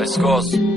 Let's go.